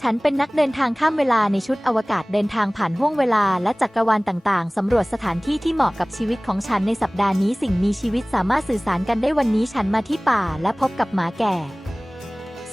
ฉันเป็นนักเดินทางข้ามเวลาในชุดอวกาศเดินทางผ่านห้วงเวลาและจักรวาลต่างๆ สำรวจสถานที่ที่เหมาะกับชีวิตของฉันในสัปดาห์นี้สิ่งมีชีวิตสามารถสื่อสารกันได้วันนี้ฉันมาที่ป่าและพบกับหมาแก่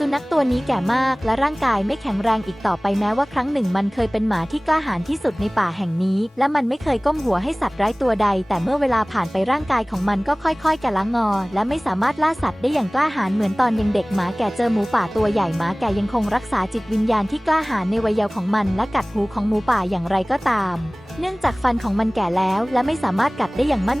สุนัขตัวนี้แก่มากและร่างกายไม่แข็งแรงอีกต่อไปแม้ว่าครั้งหนึ่ง มันเคยเป็นหมาที่กล้าหาญที่สุดในป่าแห่งนี้ และมันไม่เคยก้มหัวให้สัตว์ร้ายตัวใด แต่เมื่อเวลาผ่านไปร่างกายของมันก็ค่อยๆแก่ละงอ และไม่สามารถล่าสัตว์ได้อย่างกล้าหาญเหมือนตอนยังเด็กหมาแก่เจอหมูป่าตัวใหญ่หมาแก่ยังคงรักษาจิตวิญญาณที่กล้าหาญในวัยเยาว์ของมัน และกัดหูของหมูป่าอย่างไรก็ตามเนื่องจากฟันของมันแก่แล้ว และไม่สามารถกัดได้อย่างมั่น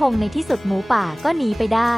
คงในที่สุดหมูป่าก็หนีไปได้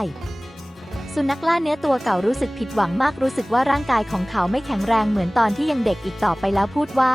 สุนัขล่าเนื้อตัวเก่ารู้สึกผิดหวังมากรู้สึกว่าร่างกายของเขาไม่แข็งแรงเหมือนตอนที่ยังเด็กอีกต่อไปแล้วพูดว่า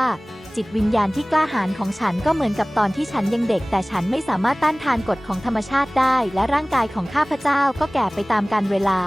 จิตวิญญาณที่กล้าหาญของฉันก็เหมือนกับตอนที่ฉันยังเด็ก แต่ฉันไม่สามารถต้านทานกฎของธรรมชาติได้ และร่างกายของข้าพเจ้าก็แก่ไปตามกาลเวลา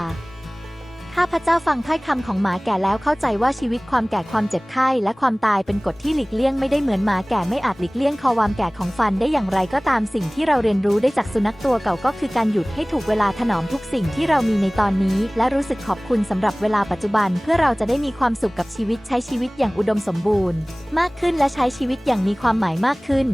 ข้าพเจ้าฟังถ้อยคำของหมาแก่แล้วเข้าใจว่าชีวิตความแก่ความเจ็บไข้และความตายเป็นกฎที่หลีกเลี่ยงไม่ได้เหมือนหมาแก่ไม่อาจหลีกเลี่ยงความแก่ของฟันได้อย่างไรก็ตามสิ่งที่เราเรียนรู้ได้จากสุนัขตัวเก่าก็คือการหยุดให้ถูกเวลาถนอมทุกสิ่งที่เรามีในตอนนี้ และรู้สึกขอบคุณสำหรับเวลาปัจจุบัน เพื่อเราจะได้มีความสุขกับชีวิตใช้ชีวิตอย่างอุดมสมบูรณ์ มากขึ้นและใช้ชีวิตอย่างมีความหมายมากขึ้น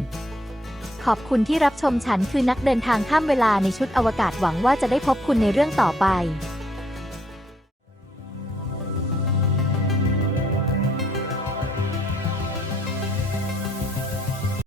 ขอบคุณที่รับชมฉันคือนักเดินทางข้ามเวลาในชุดอวกาศหวังว่าจะได้พบคุณในเรื่องต่อไป